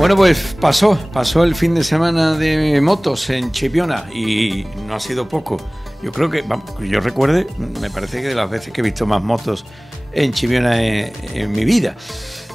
Bueno, pues pasó, pasó el fin de semana de motos en Chipiona y no ha sido poco. Yo creo que, vamos, yo recuerde, me parece que de las veces que he visto más motos en Chipiona en, mi vida.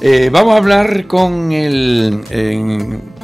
Eh, vamos a hablar con el,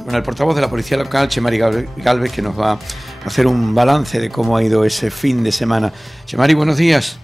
con el portavoz de la Policía Local, Chemari Galvez, que nos va a hacer un balance de cómo ha ido ese fin de semana. Chemari, buenos días.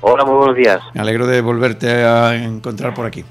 Hola, muy buenos días. Me alegro de volverte a encontrar por aquí.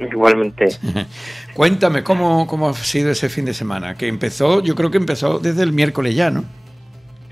Igualmente. Cuéntame, ¿cómo, ¿cómo ha sido ese fin de semana? Que empezó, yo creo que empezó desde el miércoles ya, ¿no?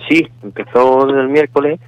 Sí, empezó desde el miércoles.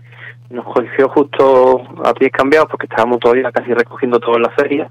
Nos cogió justo a pies cambiados porque estábamos todavía casi recogiendo todo en la feria.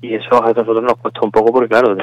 Y eso a nosotros nos costó un poco porque, claro,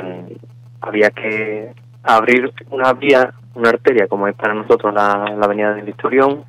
había que abrir una vía, una arteria como es para nosotros la, avenida del Victorión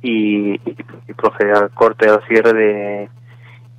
y, y proceder al corte o cierre de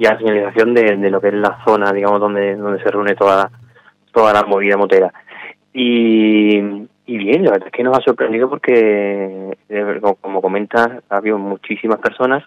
y la señalización de, lo que es la zona, digamos, donde, donde se reúne toda, toda la movida motera. Y, bien, la verdad es que nos ha sorprendido porque, como comentas, ha habido muchísimas personas,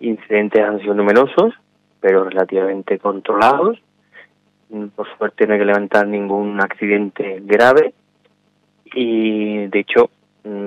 incidentes han sido numerosos, pero relativamente controlados. Por suerte no hay que levantar ningún accidente grave y de hecho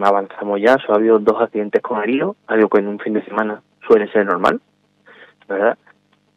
avanzamos ya, solo ha habido dos accidentes con heridos, algo que en un fin de semana suele ser normal, ¿verdad?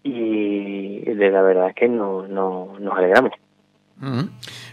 Y de la verdad es que no, no nos alegramos.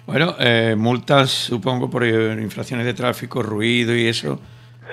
Bueno, eh, multas supongo por infracciones de tráfico, ruido y eso.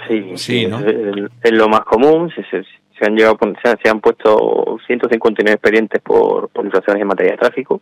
Sí, sí, ¿no? es, lo más común. Se, se, han llegado, se, han puesto 159 expedientes por, por infracciones en materia de tráfico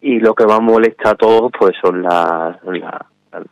y lo que más molesta a todos pues son la,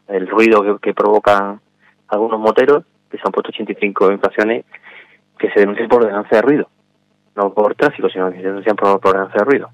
el ruido que, que provocan algunos moteros que se han puesto 85 infracciones que se denuncian por denuncia de ruido no por tráfico, sino que se denuncian por problemas de ruido.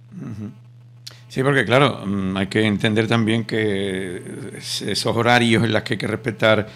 Sí, porque claro, mm, hay que entender también que esos horarios en los que hay que respetar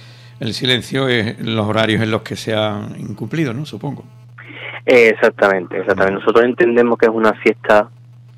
el silencio es los horarios en los que se han incumplido, ¿no? Supongo. Exactamente, exactamente. Nosotros entendemos que es una fiesta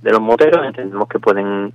de los moteros, entendemos que pueden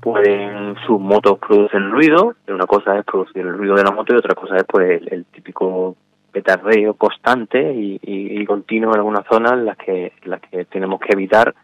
pueden sus motos producen ruido, una cosa es producir el ruido de la moto y otra cosa es pues el típico petardeo constante y, y, continuo en algunas zonas las que las que tenemos que evitar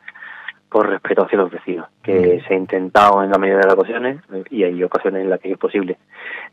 por respeto hacia los vecinos, que se ha intentado en la mayoría de las ocasiones y hay ocasiones en las que es imposible.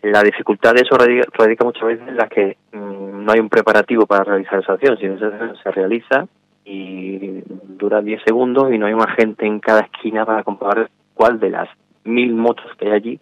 La dificultad de eso radica, muchas veces en las que mm, no hay un preparativo para realizar esa acción, sino se, se realiza y dura 10 segundos y no hay un agente en cada esquina para comprobar cuál de las mil motos que hay allí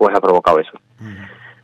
pues ha provocado eso.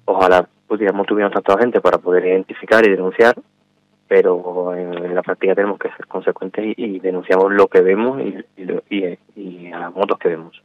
Ojalá pudiéramos tuviéramos tanta gente para poder identificar y denunciar, pero en, la práctica tenemos que ser consecuentes y, denunciamos lo que vemos y, y, a las motos que vemos.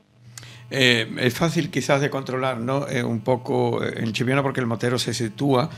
Eh, es fácil quizás de controlar, ¿no? Eh, un poco eh, en Chipiona porque el motero se sitúa,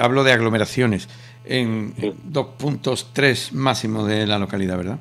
hablo de aglomeraciones, en dos puntos tres máximo de la localidad, ¿verdad?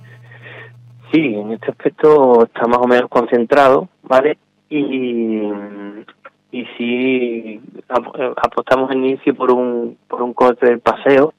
Sí, en este aspecto está más o menos concentrado, ¿vale? Y, y sí eh, apostamos al inicio por un por un corte del paseo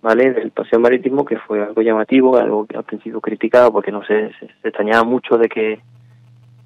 vale del paseo marítimo que fue algo llamativo algo que al principio criticado porque no se, se, extrañaba mucho de que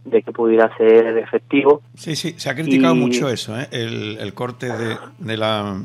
de que pudiera ser efectivo. Sí sí se ha criticado mucho eso ¿eh? el, el corte de, de la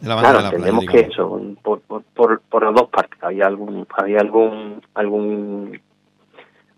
de la banda de la playa, que eso por, por, por, por las dos partes había algún había algún algún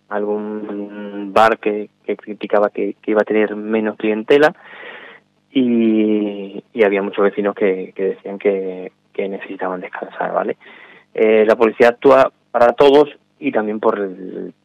algún bar que, que criticaba que, que, iba a tener menos clientela y, y había muchos vecinos que, decían que, necesitaban descansar, ¿vale? Eh, la policía actúa para todos y también por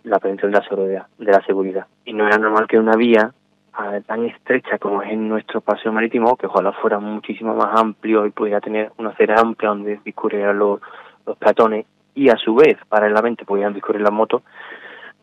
la prevención de la seguridad, de la seguridad. Y no era normal que una vía ah, tan estrecha como es en nuestro paseo marítimo, que ojalá fuera muchísimo más amplio y pudiera tener una acera amplia donde discurrieran los, los peatones y a su vez paralelamente pudieran discurrir las motos,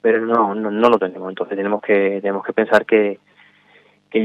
pero no, no, no lo tenemos. Entonces tenemos que tenemos que pensar que,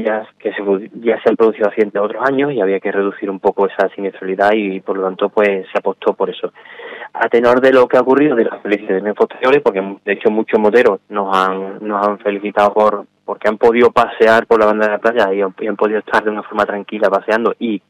ya que se, ya se han producido accidentes otros años y había que reducir un poco esa siniestralidad y por lo tanto pues se apostó por eso. A tenor de lo que ha ocurrido, de las felicitaciones posteriores, porque de hecho muchos moteros nos han nos han felicitado por porque han podido pasear por la banda de la playa y han, podido estar de una forma tranquila paseando y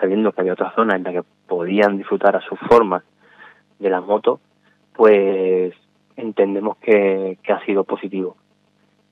sabiendo que había otra zona en la que podían disfrutar a su forma de las motos, pues entendemos que, que ha sido positivo.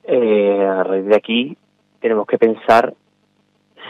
Eh, a raíz de aquí tenemos que pensar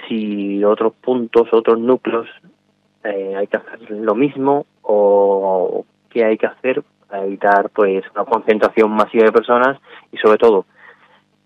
si otros puntos, otros núcleos, eh, hay que hacer lo mismo o qué hay que hacer para evitar pues una concentración masiva de personas y sobre todo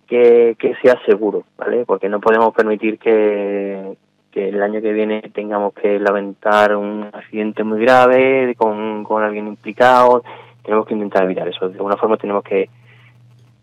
que, sea seguro, ¿vale? Porque no podemos permitir que, que el año que viene tengamos que lamentar un accidente muy grave con, con alguien implicado. Tenemos que intentar evitar eso. De alguna forma tenemos que,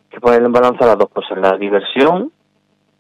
que poner en balanza las dos cosas, la diversión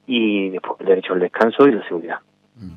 y después el derecho al descanso y la seguridad. Mm.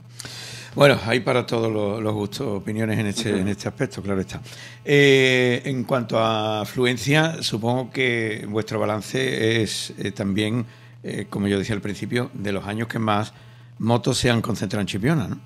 Bueno, hay para todos los, gustos, opiniones en este, en este aspecto, claro está. Eh, en cuanto a afluencia, supongo que vuestro balance es eh, también, eh, como yo decía al principio, de los años que más motos se han concentrado en Chipiona, ¿no?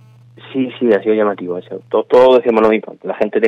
Sí, sí, ha sido llamativo. Todos todo decíamos lo mismo. La gente,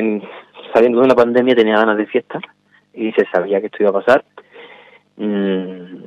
saliendo de una pandemia, tenía ganas de fiesta y se sabía que esto iba a pasar. Mm,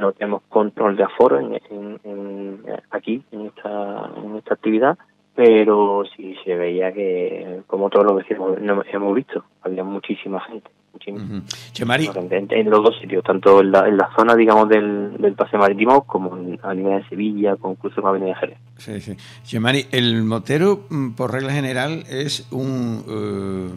no tenemos control de aforo en, aquí, en esta, en esta actividad pero sí se veía que, como todos los vecinos hemos visto, había muchísima gente. Muchísima. en, los dos sitios, tanto en la, en la zona, digamos, del, del paseo marítimo como a nivel de Sevilla, con incluso con Avenida Jerez. Sí, sí. Chemari, el motero, mm, por regla general, es un, eh,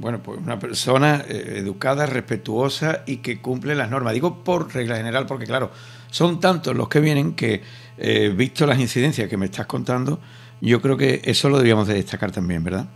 bueno, pues una persona eh, educada, respetuosa y que cumple las normas. Digo por regla general porque, claro, son tantos los que vienen que, eh, visto las incidencias que me estás contando, yo creo que eso lo debíamos de destacar también, ¿verdad?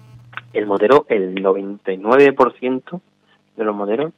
El modelo, el 99% de los modelos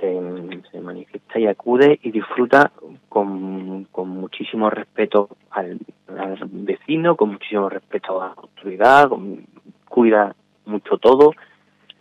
se, manifiesta y acude y disfruta con, con muchísimo respeto al, vecino, con muchísimo respeto a la autoridad, cuida mucho todo.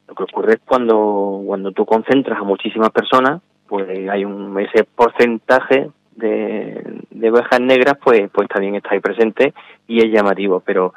Lo que ocurre es cuando, cuando tú concentras a muchísimas personas, pues hay un ese porcentaje de, de ovejas negras, pues, pues también está ahí presente y es llamativo, pero,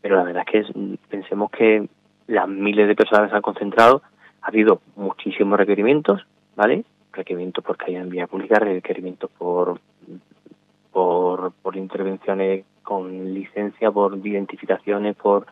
pero la verdad es que pensemos que las miles de personas que se han concentrado, ha habido muchísimos requerimientos, ¿vale? Requerimientos porque hay en vía pública, requerimientos por, por, por intervenciones con licencia, por identificaciones, por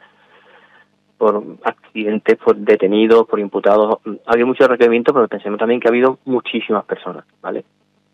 por accidentes, por detenidos, por imputados. Ha habido muchos requerimientos, pero pensemos también que ha habido muchísimas personas, ¿vale?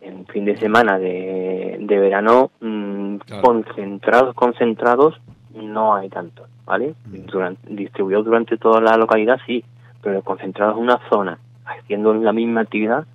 en fin de semana de, de verano mm, concentrados concentrados no hay tantos vale mm. durante, distribuidos durante toda la localidad sí pero concentrados en una zona haciendo la misma actividad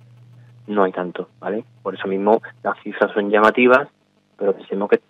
no hay tanto vale por eso mismo las cifras son llamativas pero pensemos que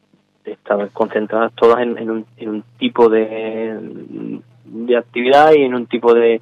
están concentradas todas en, en, un, en un tipo de, de actividad y en un tipo de,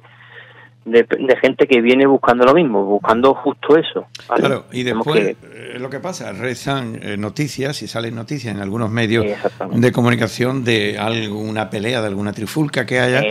de, gente que viene buscando lo mismo, buscando justo eso. Claro, y después eh, lo que pasa, rezan eh, noticias y salen noticias en algunos medios de comunicación de alguna pelea, de alguna trifulca que haya,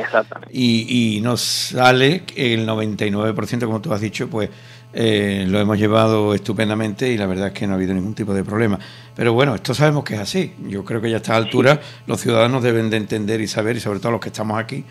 y, y nos sale el 99%, como tú has dicho, pues eh, lo hemos llevado estupendamente y la verdad es que no ha habido ningún tipo de problema. Pero bueno, esto sabemos que es así. Yo creo que ya a esta altura los ciudadanos deben de entender y saber, y sobre todo los que estamos aquí,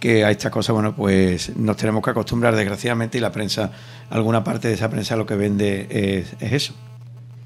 que a estas cosas, bueno, pues nos tenemos que acostumbrar desgraciadamente y la prensa, alguna parte de esa prensa lo que vende es, eso.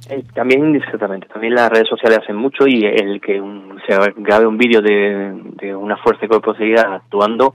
Eh, también indiscretamente, también las redes sociales hacen mucho y el que se grabe un vídeo de, una fuerza de seguridad actuando,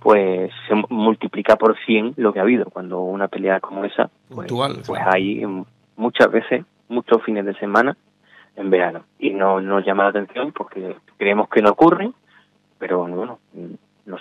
pues se multiplica por 100 lo que ha habido. Cuando una pelea como esa, pues, pues hay muchas veces, muchos fines de semana en verano. Y no nos llama la atención porque creemos que no ocurre, pero bueno,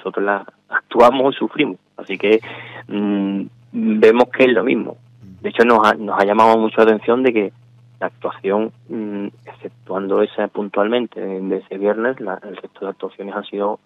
nosotros la actuamos y sufrimos. Así que mm, vemos que es lo mismo. De hecho, nos ha, nos ha llamado mucho la atención de que la actuación, mm, exceptuando esa puntualmente de ese viernes, el resto de actuaciones han sido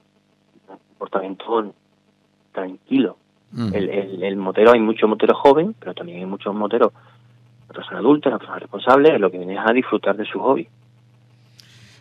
un comportamiento tranquilo. Mm. El, el, el, motero, hay muchos moteros jóvenes, pero también hay muchos moteros, personas adultas, personas responsables, lo que vienen es a disfrutar de su hobby.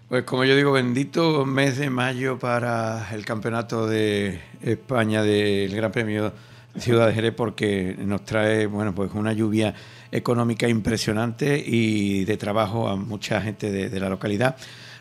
Pues como yo digo, bendito mes de mayo para el campeonato de España del Gran Premio Ciudad de Jerez porque nos trae, bueno, pues una lluvia económica impresionante y de trabajo a mucha gente de, la localidad,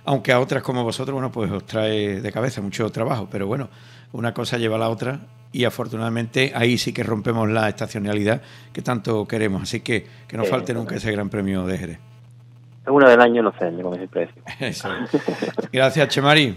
aunque a otras como vosotros, bueno, pues os trae de cabeza mucho trabajo, pero bueno, una cosa lleva a la otra y afortunadamente ahí sí que rompemos la estacionalidad que tanto queremos, así que que no falte nunca ese Gran Premio de Jerez. Una del año, no sé, como siempre Eso. Gracias, Chemari.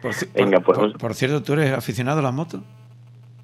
Por, Venga, pues, por, cierto, ¿tú eres aficionado a las motos?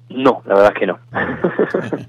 No, la verdad es que no.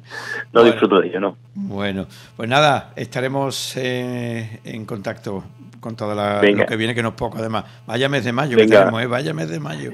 no disfruto de ello, no. Bueno, pues nada, estaremos eh, en contacto con todo lo que viene, que no es poco además. Vaya mes de mayo que tenemos, ¿eh? Vaya mes de mayo.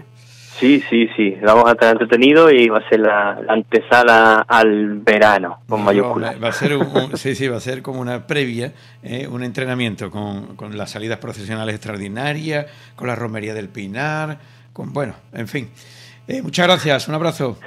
Sí, sí, sí. Vamos a estar entretenidos y va a ser la, antesala al verano, con mayúsculas. va a ser un, sí, sí, va a ser como una previa, eh, un entrenamiento con, con, las salidas procesionales extraordinarias, con la romería del Pinar, con, bueno, en fin. Eh, muchas gracias, un abrazo.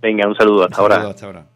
Venga, un saludo, hasta ahora. Hasta ahora.